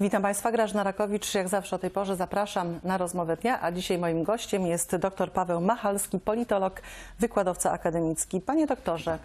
Witam Państwa, Grażyna Rakowicz. Jak zawsze o tej porze zapraszam na rozmowę dnia, a dzisiaj moim gościem jest dr Paweł Machalski, politolog, wykładowca akademicki. Panie doktorze,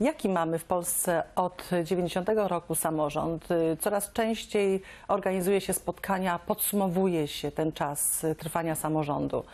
jaki mamy w Polsce od 90 roku samorząd? Coraz częściej organizuje się spotkania, podsumowuje się ten czas trwania samorządu.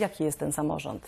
Jaki jest ten samorząd?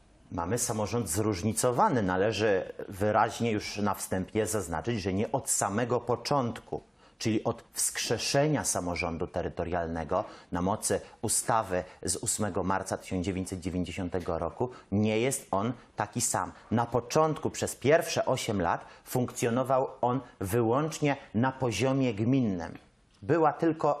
Mamy samorząd zróżnicowany. Należy wyraźnie już na wstępie zaznaczyć, że nie od samego początku, czyli od wskrzeszenia samorządu terytorialnego na mocy ustawy z 8 marca 1990 roku, nie jest on taki sam. Na początku przez pierwsze 8 lat funkcjonował on wyłącznie na poziomie gminnym. Była tylko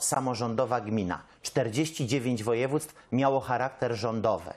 samorządowa gmina. 49 województw miało charakter rządowy.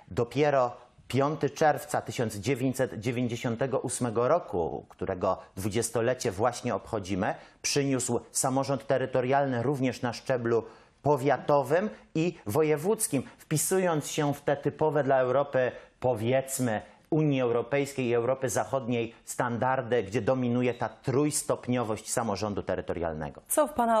Dopiero 5 czerwca 1998 roku, którego dwudziestolecie właśnie obchodzimy, przyniósł samorząd terytorialny również na szczeblu powiatowym i wojewódzkim, wpisując się w te typowe dla Europy, powiedzmy, Unii Europejskiej i Europy Zachodniej standardy, gdzie dominuje ta trójstopniowość samorządu terytorialnego. Co w Pana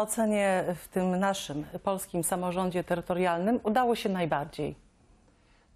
ocenie w tym naszym polskim samorządzie terytorialnym udało się najbardziej?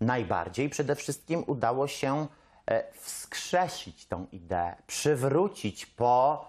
Najbardziej przede wszystkim udało się e, wskrzesić tą ideę, przywrócić po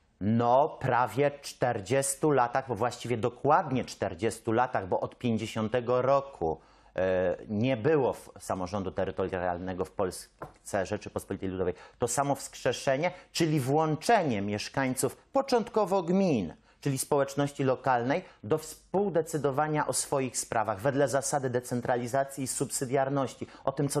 no, prawie 40 latach, bo właściwie dokładnie 40 latach, bo od 50 roku e, nie było samorządu terytorialnego w Polsce Rzeczypospolitej Ludowej. To samo wskrzeszenie, czyli włączenie mieszkańców początkowo gmin, czyli społeczności lokalnej, do współdecydowania o swoich sprawach wedle zasady decentralizacji i subsydiarności, o tym co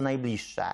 najbliższe.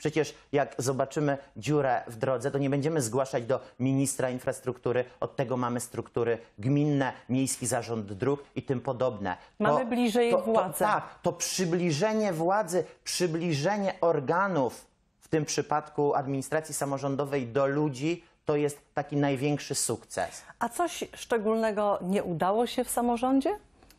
Przecież jak zobaczymy dziurę w drodze, to nie będziemy zgłaszać do ministra infrastruktury, od tego mamy struktury gminne, miejski zarząd dróg i tym podobne. Mamy bliżej to. To, tak, to przybliżenie władzy, przybliżenie organów, w tym przypadku administracji samorządowej do ludzi, to jest taki największy sukces. A coś szczególnego nie udało się w samorządzie?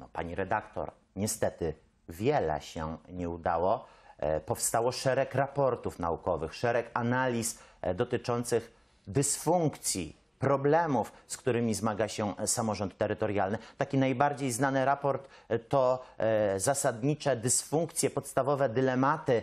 No, pani redaktor, niestety wiele się nie udało. E, Powstało szereg raportów naukowych, szereg analiz e, dotyczących dysfunkcji, problemów, z którymi zmaga się e, samorząd terytorialny. Taki najbardziej znany raport e, to e, zasadnicze dysfunkcje, podstawowe dylematy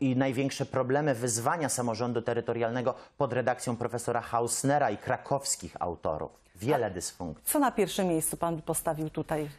i największe problemy, wyzwania samorządu terytorialnego pod redakcją profesora Hausnera i krakowskich autorów. Wiele dysfunkcji. Co na pierwszym miejscu Pan by postawił tutaj?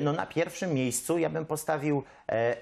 No na pierwszym miejscu ja bym postawił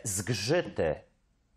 zgrzyty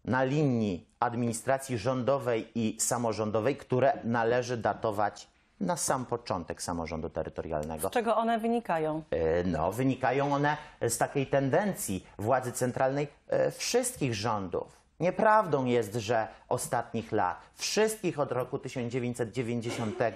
na linii administracji rządowej i samorządowej, które należy datować na sam początek samorządu terytorialnego. Z czego one wynikają? E, No, wynikają one z takiej tendencji władzy centralnej e, wszystkich rządów. Nieprawdą jest, że ostatnich lat, wszystkich od roku 1990 e,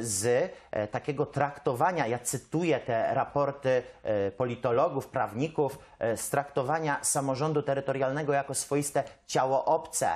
z e, takiego traktowania, ja cytuję te raporty e, politologów, prawników, z traktowania samorządu terytorialnego jako swoiste ciało obce,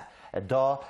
do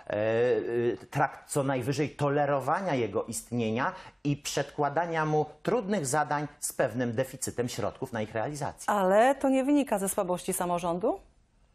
trakt, co najwyżej tolerowania jego istnienia i przedkładania mu trudnych zadań z pewnym deficytem środków na ich realizację. Ale to nie wynika ze słabości samorządu?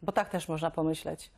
Bo tak też można pomyśleć.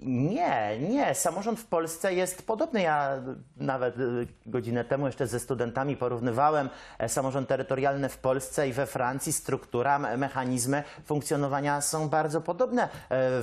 Nie, nie. Samorząd w Polsce jest podobny. Ja nawet y, godzinę temu jeszcze ze studentami porównywałem e, samorząd terytorialny w Polsce i we Francji. Struktura, me- mechanizmy funkcjonowania są bardzo podobne e,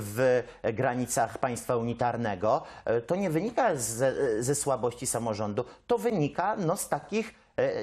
w granicach państwa unitarnego. E, To nie wynika ze, ze słabości samorządu, to wynika no, z takich,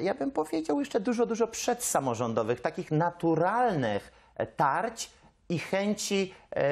ja bym powiedział, jeszcze dużo, dużo przedsamorządowych, takich naturalnych tarć i chęci e,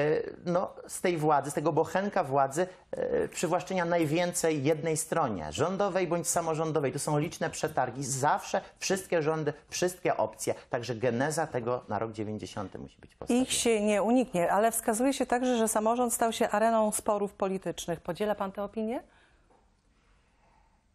no, z tej władzy, z tego bochenka władzy e, przywłaszczenia najwięcej jednej stronie, rządowej bądź samorządowej. Tu są liczne przetargi, zawsze wszystkie rządy, wszystkie opcje. Także geneza tego na rok 90 musi być postawiona. Ich się nie uniknie, ale wskazuje się także, że samorząd stał się areną sporów politycznych. Podziela Pan tę opinię?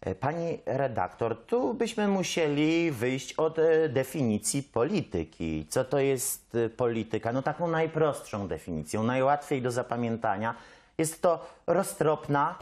E, Pani redaktor, tu byśmy musieli wyjść od e, definicji polityki. Co to jest e, polityka? No taką najprostszą definicją, najłatwiej do zapamiętania. Jest to roztropna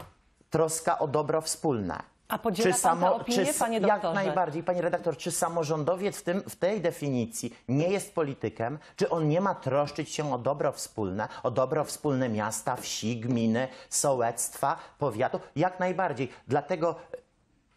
troska o dobro wspólne. A podziela pan tę opinię, panie Jak doktorze? najbardziej, pani redaktor, czy samorządowiec w, tym, w tej definicji nie jest politykiem? Czy on nie ma troszczyć się o dobro wspólne, o dobro wspólne miasta, wsi, gminy, sołectwa, powiatu? Jak najbardziej. Dlatego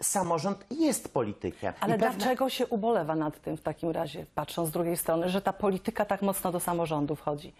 samorząd jest politykiem. Ale I pewne- dlaczego się ubolewa nad tym w takim razie, patrząc z drugiej strony, że ta polityka tak mocno do samorządu wchodzi?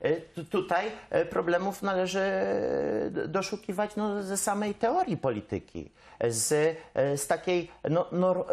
E, tu- Tutaj e, problemów należy e, doszukiwać no, ze samej teorii polityki, z, e, z takiej no, e,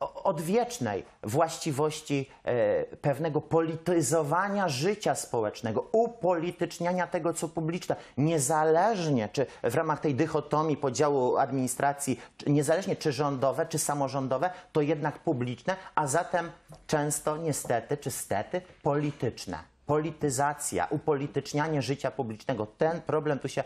odwiecznej właściwości e, pewnego polityzowania życia społecznego, upolityczniania tego, co publiczne, niezależnie czy w ramach tej dychotomii podziału administracji, niezależnie czy rządowe, czy samorządowe, to jednak publiczne, a zatem często niestety, czy stety, polityczne polityzacja, upolitycznianie życia publicznego, ten problem tu się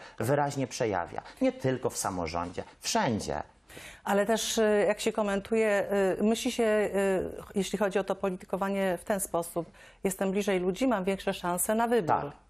wyraźnie przejawia. Nie tylko w samorządzie, wszędzie. Ale też, y, jak się komentuje, y, myśli się, y, jeśli chodzi o to politykowanie w ten sposób, jestem bliżej ludzi, mam większe szanse na wybór. Tak.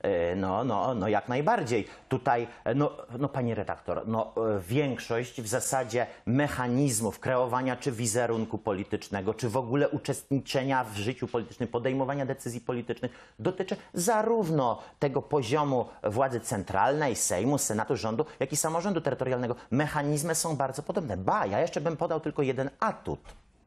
E, No, no, no jak najbardziej. Tutaj, e, no, no pani redaktor, no, e, większość w zasadzie mechanizmów kreowania czy wizerunku politycznego, czy w ogóle uczestniczenia w życiu politycznym, podejmowania decyzji politycznych dotyczy zarówno tego poziomu władzy centralnej, Sejmu, Senatu, rządu, jak i samorządu terytorialnego. Mechanizmy są bardzo podobne. Ba, ja jeszcze bym podał tylko jeden atut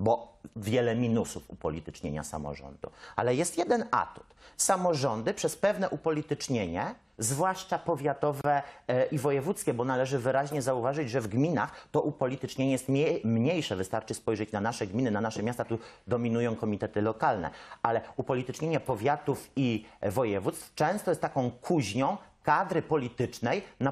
bo wiele minusów upolitycznienia samorządu. Ale jest jeden atut. Samorządy przez pewne upolitycznienie, zwłaszcza powiatowe e, i wojewódzkie, bo należy wyraźnie zauważyć, że w gminach to upolitycznienie jest mniejsze. Wystarczy spojrzeć na nasze gminy, na nasze miasta, tu dominują komitety lokalne. Ale upolitycznienie powiatów i województw często jest taką kuźnią kadry politycznej na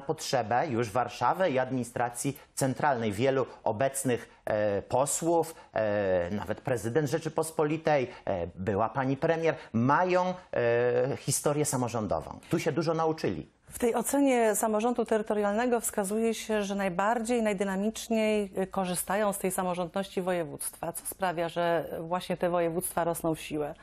potrzebę już Warszawy i administracji centralnej. Wielu obecnych e, posłów, e, nawet prezydent Rzeczypospolitej, e, była pani premier, mają e, historię samorządową. Tu się dużo nauczyli. W tej ocenie samorządu terytorialnego wskazuje się, że najbardziej, najdynamiczniej y, korzystają z tej samorządności województwa. Co sprawia, że właśnie te województwa rosną w siłę?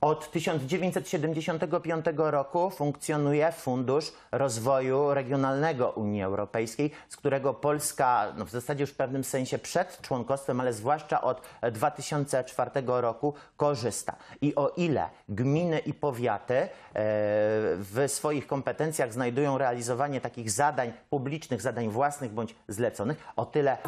Od 1975 roku funkcjonuje Fundusz Rozwoju Regionalnego Unii Europejskiej, z którego Polska no w zasadzie już w pewnym sensie przed członkostwem, ale zwłaszcza od 2004 roku korzysta. I o ile gminy i powiaty e, w swoich kompetencjach znajdują realizowanie takich zadań publicznych, zadań własnych bądź zleconych, o tyle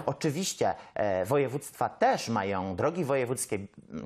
oczywiście e, województwa też mają drogi wojewódzkie,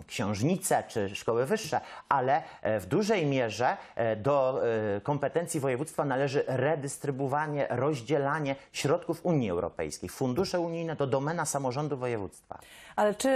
książnice czy szkoły wyższe, ale e, w dużej mierze e, do e, kompetencji województwa należy redystrybuowanie, rozdzielanie środków Unii Europejskiej. Fundusze unijne to domena samorządu województwa. Ale czy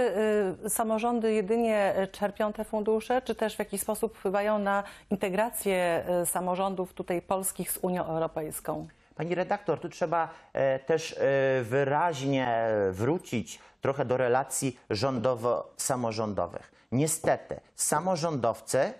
y, samorządy jedynie czerpią te fundusze, czy też w jakiś sposób wpływają na integrację samorządów tutaj polskich z Unią Europejską? Pani redaktor, tu trzeba e, też e, wyraźnie wrócić trochę do relacji rządowo-samorządowych. Niestety, samorządowcy e,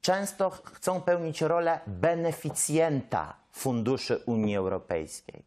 często ch- chcą pełnić rolę beneficjenta funduszy Unii Europejskiej.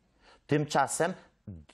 Tymczasem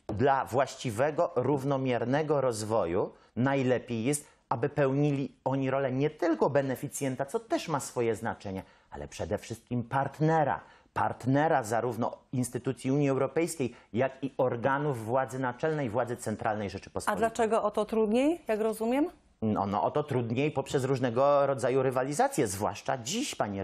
dla właściwego, równomiernego rozwoju najlepiej jest, aby pełnili oni rolę nie tylko beneficjenta, co też ma swoje znaczenie, ale przede wszystkim partnera. Partnera zarówno instytucji Unii Europejskiej, jak i organów władzy naczelnej, władzy centralnej A Rzeczypospolitej. dlaczego o to trudniej, jak rozumiem? No, no o to trudniej poprzez różnego rodzaju rywalizacje, zwłaszcza dziś, pani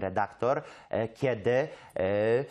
redaktor, e, kiedy e, e,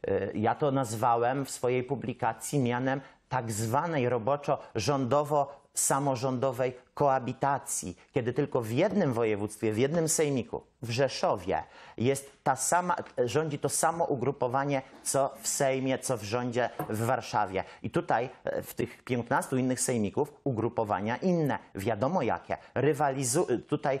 ja to nazwałem w swojej publikacji mianem tak zwanej roboczo-rządowo-samorządowej koabitacji, kiedy tylko w jednym województwie, w jednym sejmiku, w Rzeszowie jest ta sama, rządzi to samo ugrupowanie, co w Sejmie, co w rządzie w Warszawie. I tutaj e, w tych 15 innych sejmików ugrupowania inne, wiadomo jakie. Rywalizu tutaj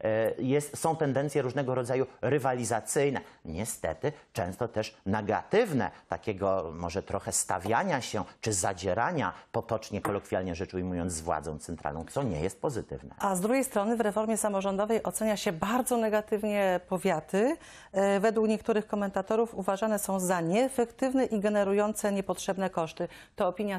e, jest, są tendencje różnego rodzaju rywalizacyjne. Niestety często też negatywne, takiego może trochę stawiania się czy zadzierania, potocznie, kolokwialnie rzecz ujmując, z władzą centralną, co nie jest pozytywne. A z drugiej strony w reformie samorządowej ocenia się bardzo negatywnie powiaty. E, Według niektórych komentatorów uważane są za nieefektywne i generujące niepotrzebne koszty. To opinia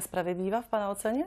sprawiedliwa w Pana ocenie?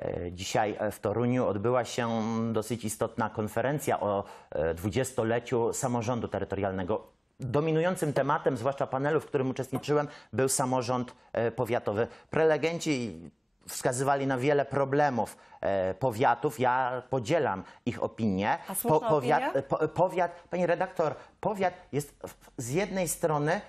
E, Dzisiaj w Toruniu odbyła się dosyć istotna konferencja o e, dwudziestoleciu samorządu terytorialnego. Dominującym tematem, zwłaszcza panelu, w którym uczestniczyłem, był samorząd powiatowy. Prelegenci wskazywali na wiele problemów e, powiatów. Ja podzielam ich opinię. A słuszna opinia? po, powiat, powiat, pani redaktor, powiat jest w- z jednej strony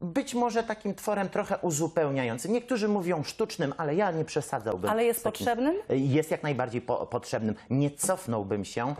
być może takim tworem trochę uzupełniającym. Niektórzy mówią sztucznym, ale ja nie przesadzałbym. Ale jest takim- potrzebnym? Jest jak najbardziej po, potrzebnym. Nie cofnąłbym się e,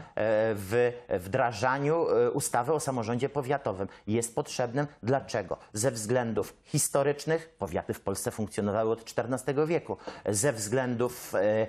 w wdrażaniu e, ustawy o samorządzie powiatowym. Jest potrzebnym. Dlaczego? Ze względów historycznych, powiaty w Polsce funkcjonowały od XIV wieku, ze względów, e,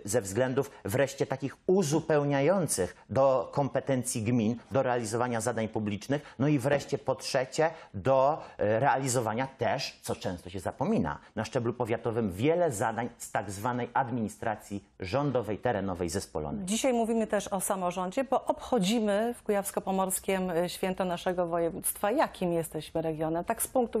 ze względów wreszcie takich uzupełniających do kompetencji gmin, do realizowania zadań publicznych, no i wreszcie po trzecie do realizowania też, co często się zapomina, na szczeblu powiatowym wiele zadań z tak zwanej administracji rządowej, terenowej, zespolonej. Dzisiaj mówimy też o samorządzie, bo obchodzimy w Kujawsko-Pomorskiem y, święto naszego województwa. Jakim jesteśmy regionem, tak z punktu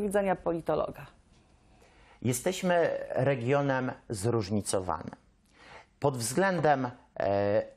widzenia politologa? Jesteśmy regionem zróżnicowanym. Pod względem e,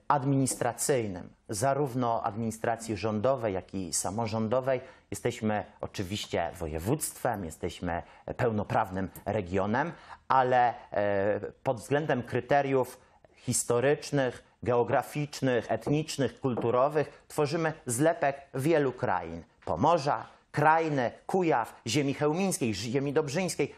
administracyjnym, zarówno administracji rządowej, jak i samorządowej, jesteśmy oczywiście województwem, jesteśmy pełnoprawnym regionem, ale e, pod względem kryteriów historycznych, geograficznych, etnicznych, kulturowych tworzymy zlepek wielu krain. Pomorza, Krajny, Kujaw, ziemi chełmińskiej, ziemi dobrzyńskiej,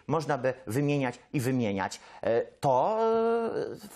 można by wymieniać i wymieniać. E, To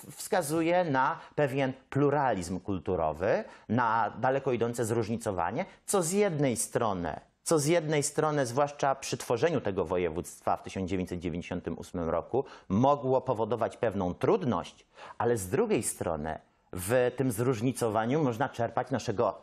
e, wskazuje na pewien pluralizm kulturowy, na daleko idące zróżnicowanie, co z jednej strony co z jednej strony, zwłaszcza przy tworzeniu tego województwa w 1998 roku, mogło powodować pewną trudność, ale z drugiej strony w tym zróżnicowaniu można czerpać naszego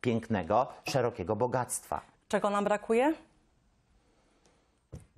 pięknego, szerokiego bogactwa. Czego nam brakuje?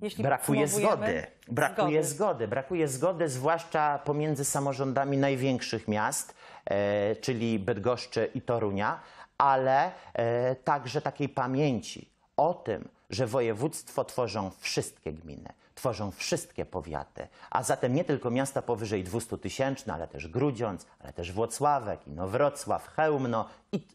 Jeśli Brakuje zgody. Brakuje Zgody. zgody. Brakuje zgody, zwłaszcza pomiędzy samorządami największych miast, e, czyli Bydgoszczy i Torunia, ale e, także takiej pamięci o tym, że województwo tworzą wszystkie gminy, tworzą wszystkie powiaty, a zatem nie tylko miasta powyżej 200 tysięczne, ale też Grudziądz, ale też Włocławek, Inowrocław, Chełmno i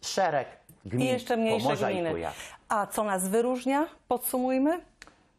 szereg gmin I jeszcze mniejsze gminy. A co nas wyróżnia? Podsumujmy.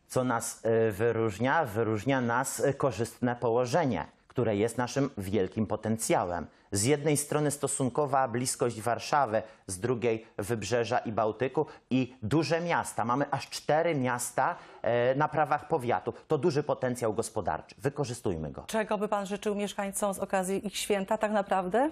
Co nas y, wyróżnia? Wyróżnia nas y, korzystne położenie, które jest naszym wielkim potencjałem. Z jednej strony stosunkowa bliskość Warszawy, z drugiej Wybrzeża i Bałtyku i duże miasta. Mamy aż cztery miasta e, na prawach powiatu. To duży potencjał gospodarczy. Wykorzystujmy go. Czego by Pan życzył mieszkańcom z okazji ich święta tak naprawdę?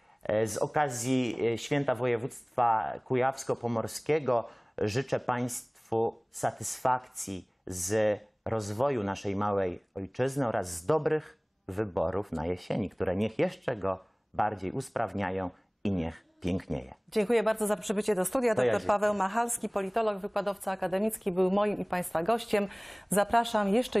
E, Z okazji e, Święta Województwa Kujawsko-Pomorskiego życzę Państwu satysfakcji z rozwoju naszej małej ojczyzny oraz z dobrych wyborów na jesieni, które niech jeszcze go bardziej usprawniają i niech pięknieje. Dziękuję bardzo za przybycie do studia. To ja Dr dziękuję. Paweł Machalski, politolog, wykładowca akademicki, był moim i Państwa gościem. Zapraszam jeszcze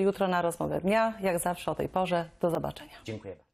jutro na rozmowę dnia, jak zawsze o tej porze. Do zobaczenia. Dziękuję.